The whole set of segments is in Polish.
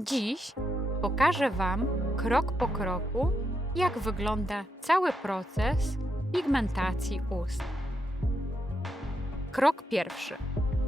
Dziś pokażę Wam krok po kroku, jak wygląda cały proces pigmentacji ust. Krok pierwszy.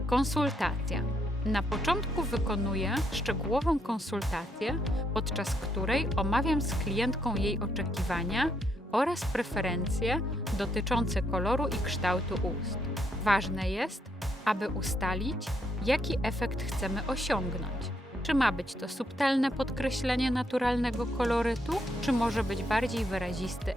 Konsultacja. Na początku wykonuję szczegółową konsultację, podczas której omawiam z klientką jej oczekiwania oraz preferencje dotyczące koloru i kształtu ust. Ważne jest, aby ustalić, jaki efekt chcemy osiągnąć. Czy ma być to subtelne podkreślenie naturalnego kolorytu, czy może być bardziej wyrazisty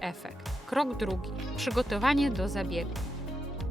efekt? Krok drugi. Przygotowanie do zabiegu.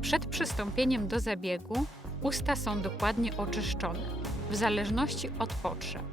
Przed przystąpieniem do zabiegu usta są dokładnie oczyszczone, w zależności od potrzeb.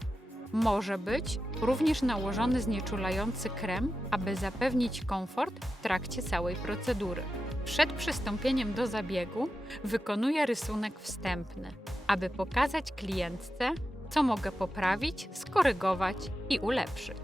Może być również nałożony znieczulający krem, aby zapewnić komfort w trakcie całej procedury. Przed przystąpieniem do zabiegu wykonuję rysunek wstępny, aby pokazać klientce, co mogę poprawić, skorygować i ulepszyć.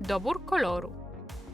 Dobór koloru.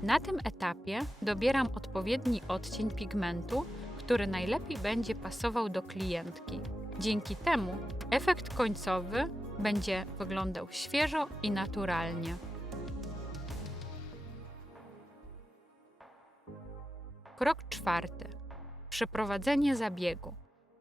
Na tym etapie dobieram odpowiedni odcień pigmentu, który najlepiej będzie pasował do klientki. Dzięki temu efekt końcowy będzie wyglądał świeżo i naturalnie. Krok czwarty. Przeprowadzenie zabiegu.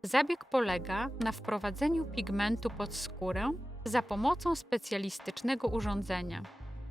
Zabieg polega na wprowadzeniu pigmentu pod skórę za pomocą specjalistycznego urządzenia.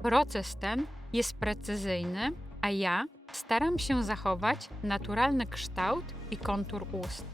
Proces ten jest precyzyjny, a ja staram się zachować naturalny kształt i kontur ust.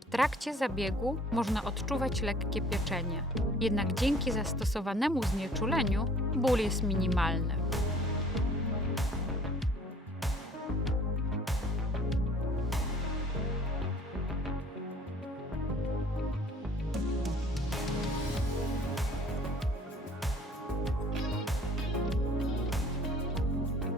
W trakcie zabiegu można odczuwać lekkie pieczenie, jednak dzięki zastosowanemu znieczuleniu ból jest minimalny.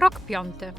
Krok piąty.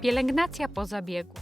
Pielęgnacja po zabiegu.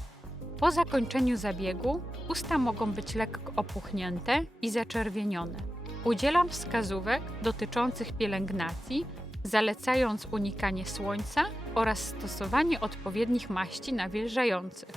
Po zakończeniu zabiegu usta mogą być lekko opuchnięte i zaczerwienione. Udzielam wskazówek dotyczących pielęgnacji, zalecając unikanie słońca oraz stosowanie odpowiednich maści nawilżających.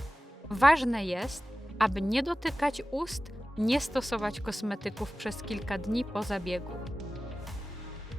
Ważne jest, aby nie dotykać ust, nie stosować kosmetyków przez kilka dni po zabiegu.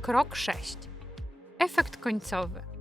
Krok 6. Efekt końcowy.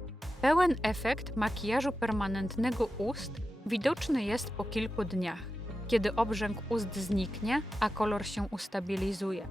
Pełen efekt makijażu permanentnego ust widoczny jest po kilku dniach, kiedy obrzęk ust zniknie, a kolor się ustabilizuje.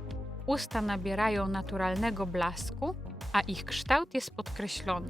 Usta nabierają naturalnego blasku, a ich kształt jest podkreślony.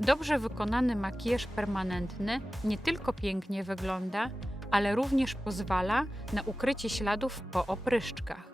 Dobrze wykonany makijaż permanentny nie tylko pięknie wygląda, ale również pozwala na ukrycie śladów po opryszczkach,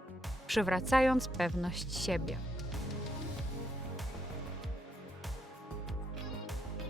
przywracając pewność siebie.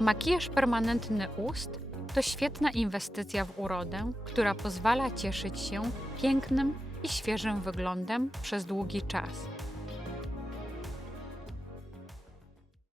Makijaż permanentny ust to świetna inwestycja w urodę, która pozwala cieszyć się pięknym i świeżym wyglądem przez długi czas.